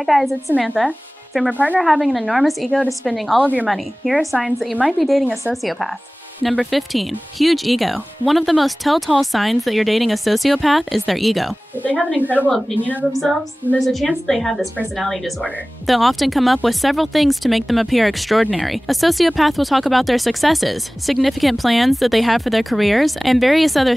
Hi guys, it's Samantha. From your partner having an enormous ego to spending all of your money, here are signs that you might be dating a sociopath. Number 15. Huge ego. One of the most telltale signs that you're dating a sociopath is their ego. If they have an incredible opinion of themselves, then there's a chance that they have this personality disorder. They'll often come up with several things to make them appear extraordinary. A sociopath will talk about their successes, significant plans that they have for their careers, and various other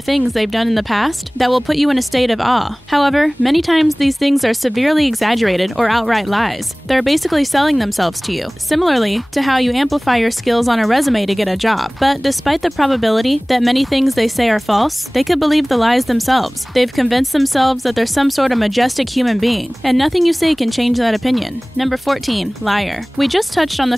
things they've done in the past that will put you in a state of awe. However, many times these things are severely exaggerated or outright lies. They're basically selling themselves to you, similarly to how you amplify your skills on a resume to get a job. But despite the probability that many things they say are false, they could believe the lies themselves. They've convinced themselves themselves that they're some sort of majestic human being, and nothing you say can change that opinion. Number 14, liar. We just touched on the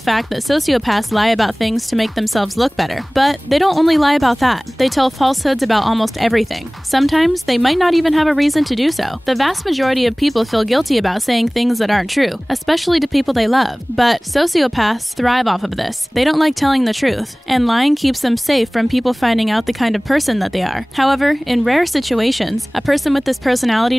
fact that sociopaths lie about things to make themselves look better, but they don't only lie about that. They tell falsehoods about almost everything. Sometimes they might not even have a reason to do so. The vast majority of people feel guilty about saying things that aren't true, especially to people they love. But sociopaths thrive off of this. They don't like telling the truth, and lying keeps them safe from people finding out the kind of person that they are. However, in rare situations, a person with this personality personality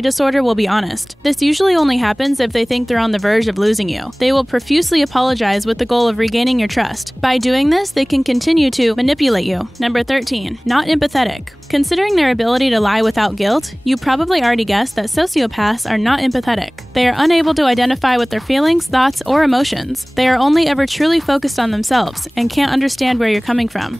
disorder will be honest. This usually only happens if they think they're on the verge of losing you. They will profusely apologize with the goal of regaining your trust. By doing this, they can continue to manipulate you. Number 13, not empathetic. Considering their ability to lie without guilt, you probably already guessed that sociopaths are not empathetic. They are unable to identify with their feelings, thoughts, or emotions. They are only ever truly focused on themselves and can't understand where you're coming from.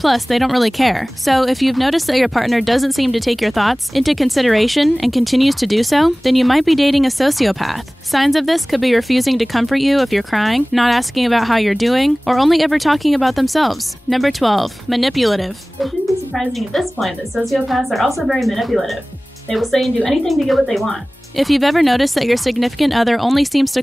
Plus, they don't really care. So, if you've noticed that your partner doesn't seem to take your thoughts into consideration and continues to do so, then you might be dating a sociopath. Signs of this could be refusing to comfort you if you're crying, not asking about how you're doing, or only ever talking about themselves. Number 12, manipulative. It shouldn't be surprising at this point that sociopaths are also very manipulative. They will say and do anything to get what they want. If you've ever noticed that your significant other only seems to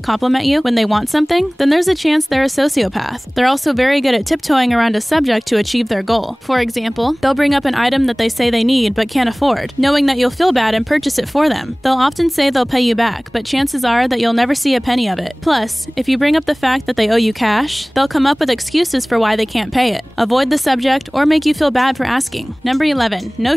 compliment you when they want something, then there's a chance they're a sociopath. They're also very good at tiptoeing around a subject to achieve their goal. For example, they'll bring up an item that they say they need but can't afford, knowing that you'll feel bad and purchase it for them. They'll often say they'll pay you back, but chances are that you'll never see a penny of it. Plus, if you bring up the fact that they owe you cash, they'll come up with excuses for why they can't pay it, avoid the subject, or make you feel bad for asking. Number 11, no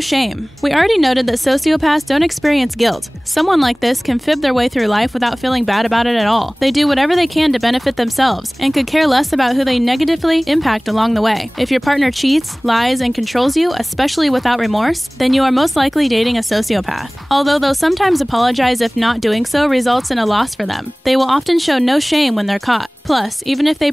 shame. We already noted that sociopaths don't experience guilt. Someone like this can fib their way through life without feeling bad about it at all. They do whatever they can to benefit themselves and could care less about who they negatively impact along the way. If your partner cheats, lies, and controls you, especially without remorse, then you are most likely dating a sociopath. Although they'll sometimes apologize if not doing so results in a loss for them. They will often show no shame when they're caught. Plus, even if they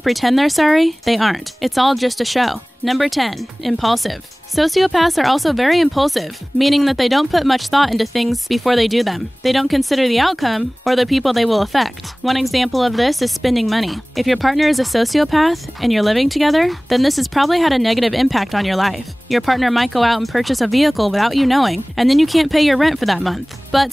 pretend they're sorry, they aren't. It's all just a show. Number 10, impulsive. Sociopaths are also very impulsive, meaning that they don't put much thought into things before they do them. They don't consider the outcome or the people they will affect. One example of this is spending money. If your partner is a sociopath and you're living together, then this has probably had a negative impact on your life. Your partner might go out and purchase a vehicle without you knowing, and then you can't pay your rent for that month. But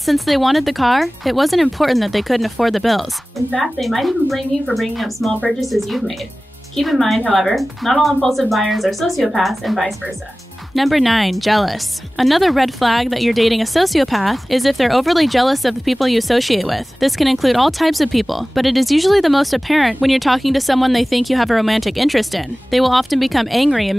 since they wanted the car, it wasn't important that they couldn't afford the bills. In fact, they might even blame you for bringing up small purchases you've made. Keep in mind, however, not all impulsive buyers are sociopaths and vice versa. Number 9, jealous. Another red flag that you're dating a sociopath is if they're overly jealous of the people you associate with. This can include all types of people, but it is usually the most apparent when you're talking to someone they think you have a romantic interest in. They will often become angry and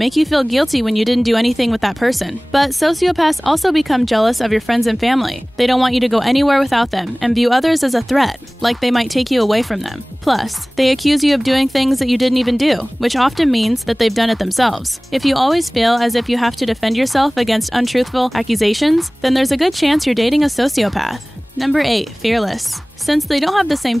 make you feel guilty when you didn't do anything with that person. But sociopaths also become jealous of your friends and family. They don't want you to go anywhere without them and view others as a threat, like they might take you away from them. Plus, they accuse you of doing things that you didn't even do, which often means that they've done it themselves. If you always feel as if you have to to defend yourself against untruthful accusations, then there's a good chance you're dating a sociopath. Number 8, fearless. Since they don't have the same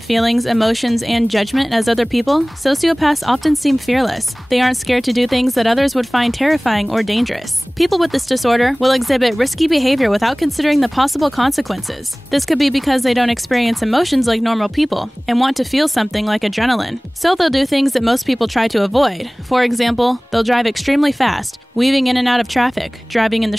feelings, emotions, and judgment as other people, sociopaths often seem fearless. They aren't scared to do things that others would find terrifying or dangerous. People with this disorder will exhibit risky behavior without considering the possible consequences. This could be because they don't experience emotions like normal people and want to feel something like adrenaline. So they'll do things that most people try to avoid. For example, they'll drive extremely fast, weaving in and out of traffic, driving in the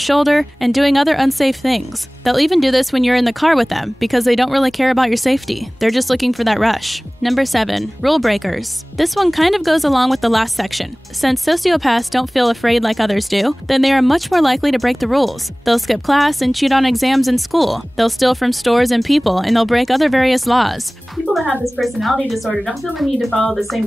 shoulder, and doing other unsafe things. They'll even do this when you're in the car with them because they don't really care about your safety. They're just looking for that rush. Number 7. Rule breakers. This one kind of goes along with the last section. Since sociopaths don't feel afraid like others do, then they are much more likely to break the rules. They'll skip class and cheat on exams in school. They'll steal from stores and people, and they'll break other various laws. People that have this personality disorder don't feel the need to follow the same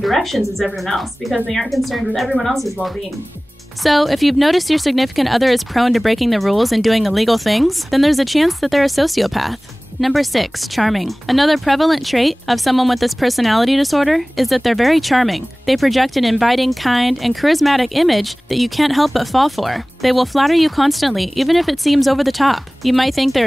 directions as everyone else because they aren't concerned with everyone else's well being. So, if you've noticed your significant other is prone to breaking the rules and doing illegal things, then there's a chance that they're a sociopath. Number 6. Charming. Another prevalent trait of someone with this personality disorder is that they're very charming. They project an inviting, kind, and charismatic image that you can't help but fall for. They will flatter you constantly, even if it seems over the top. You might think they're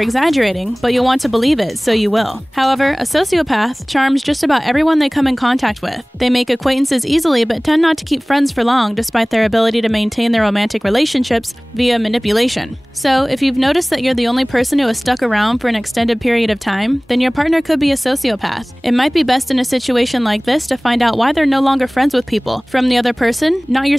exaggerating, but you'll want to believe it, so you will. However, a sociopath charms just about everyone they come in contact with. They make acquaintances easily, but tend not to keep friends for long despite their ability to maintain their romantic relationships via manipulation. So, if you've noticed that you're the only person who has stuck around for an extended period of time, then your partner could be a sociopath. It might be best in a situation like this to find out why they're no longer friends with people from the other person, not your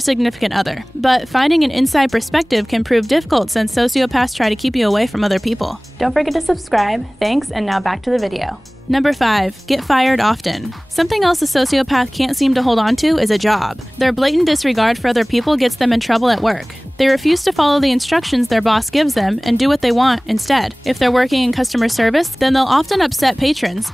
significant other. But finding an inside perspective can prove difficult since sociopaths try to keep you away from other people. Don't forget to subscribe. Thanks, and now back to the video. Number 5. Get fired often. Something else a sociopath can't seem to hold on to is a job. Their blatant disregard for other people gets them in trouble at work. They refuse to follow the instructions their boss gives them and do what they want instead. If they're working in customer service, then they'll often upset patrons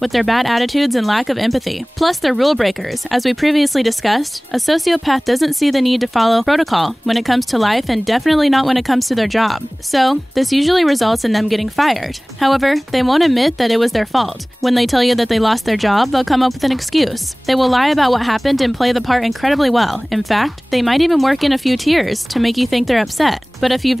with their bad attitudes and lack of empathy. Plus, they're rule breakers. As we previously discussed, a sociopath doesn't see the need to follow protocol when it comes to life and definitely not when it comes to their job. So, this usually results in them getting fired. However, they won't admit that it was their fault. When they tell you that they lost their job, they'll come up with an excuse. They will lie about what happened and play the part incredibly well. In fact, they might even work in a few tears to make you think think they're upset. But if you've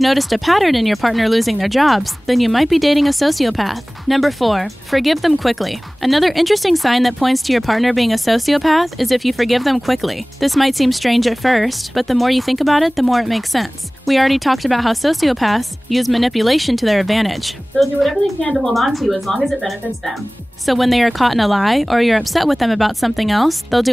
noticed a pattern in your partner losing their jobs, then you might be dating a sociopath. Number 4. Forgive them quickly. Another interesting sign that points to your partner being a sociopath is if you forgive them quickly. This might seem strange at first, but the more you think about it, the more it makes sense. We already talked about how sociopaths use manipulation to their advantage. They'll do whatever they can to hold on to you as long as it benefits them. So when they are caught in a lie or you're upset with them about something else, they'll do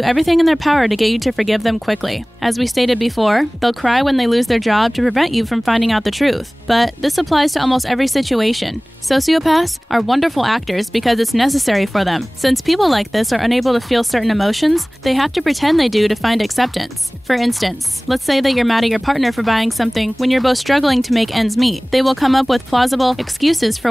everything in their power to get you to forgive them quickly. As we stated before, they'll cry when they lose their job to prevent you from finding out the truth. But this applies to almost every situation. Sociopaths are wonderful actors because it's necessary for them. Since people like this are unable to feel certain emotions, they have to pretend they do to find acceptance. For instance, let's say that you're mad at your partner for buying something when you're both struggling to make ends meet. They will come up with plausible excuses for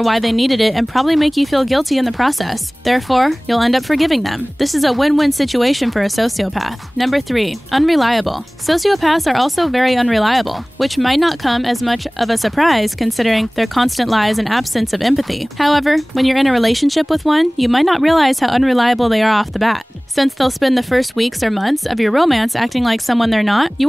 why they needed it and probably make you feel guilty in the process. Therefore, you'll end up forgiving them. This is a win win situation for a sociopath. Number 3. Unreliable. Sociopaths are also very unreliable, which might not come as much of a surprise considering their constant lies and absence of empathy. However, when you're in a relationship with one, you might not realize how unreliable they are off the bat. Since they'll spend the first weeks or months of your romance acting like someone they're not, you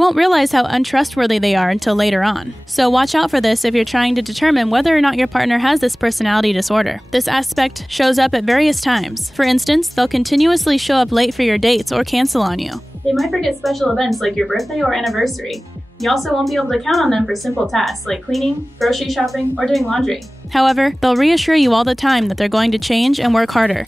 won't realize how untrustworthy they are until later on. So watch out for this if you're trying to determine whether or not your partner has this personality disorder. This aspect shows up at various times. For instance, they'll continuously show up late for your dates or cancel on you. They might forget special events like your birthday or anniversary. You also won't be able to count on them for simple tasks like cleaning, grocery shopping, or doing laundry. However, they'll reassure you all the time that they're going to change and work harder,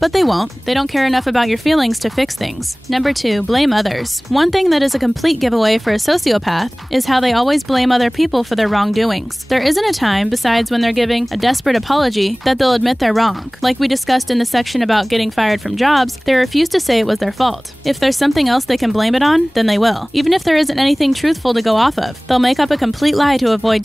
but they won't. They don't care enough about your feelings to fix things. Number two, blame others. One thing that is a complete giveaway for a sociopath is how they always blame other people for their wrongdoings. There isn't a time, besides when they're giving a desperate apology, that they'll admit they're wrong. Like we discussed in the section about getting fired from jobs, they refuse to say it was their fault. If there's something else they can blame it on, then they will. Even if there isn't anything truthful to go off of, they'll make up a complete lie to avoid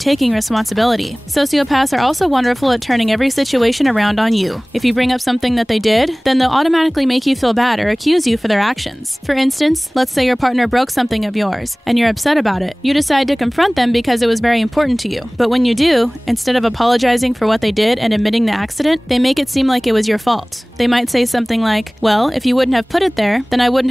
taking responsibility. Sociopaths are also wonderful at turning every situation around on you. If you bring up something that they did, then they'll automatically make you feel bad or accuse you for their actions. For instance, let's say your partner broke something of yours and you're upset about it. You decide to confront them because it was very important to you. But when you do, instead of apologizing for what they did and admitting the accident, they make it seem like it was your fault. They might say something like, Well, if you wouldn't have put it there, then I wouldn't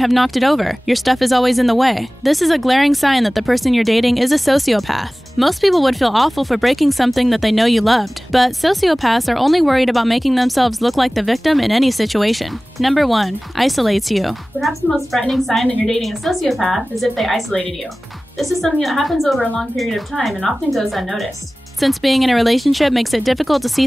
have knocked it over. Your stuff is always in the way. This is a glaring sign that the person you're dating is a sociopath. Most people would feel awful for breaking something that they know you loved, but sociopaths are only worried about making themselves look like the victim in any situation. Number 1. Isolates you. Perhaps the most frightening sign that you're dating a sociopath is if they isolated you. This is something that happens over a long period of time and often goes unnoticed. Since being in a relationship makes it difficult to see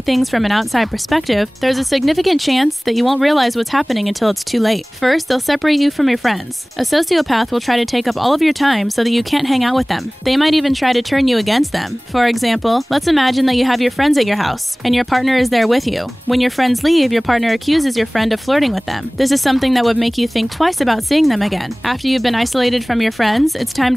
things from an outside perspective, there's a significant chance that you won't realize what's happening until it's too late. First, they'll separate you from your friends. A sociopath will try to take up all of your time so that you can't hang out with them. They might even try to turn you against them. For example, let's imagine that you have your friends at your house, and your partner is there with you. When your friends leave, your partner accuses your friend of flirting with them. This is something that would make you think twice about seeing them again. After you've been isolated from your friends, it's time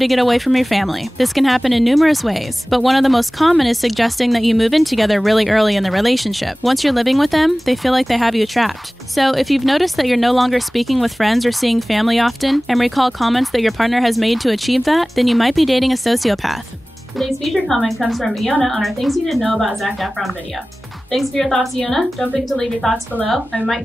to get away from your family. This can happen in numerous ways, but one of the most common is suggesting that you move in together really early in the relationship. Once you're living with them, they feel like they have you trapped. So, if you've noticed that you're no longer speaking with friends or seeing family often, and recall comments that your partner has made to achieve that, then you might be dating a sociopath. Today's feature comment comes from Iona on our Things You Didn't Know About Zac Efron video. Thanks for your thoughts, Iona. Don't forget to leave your thoughts below, and we might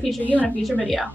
feature you in a future video.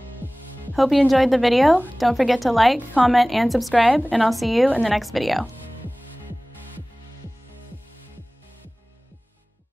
Hope you enjoyed the video. Don't forget to like, comment, and subscribe, and I'll see you in the next video.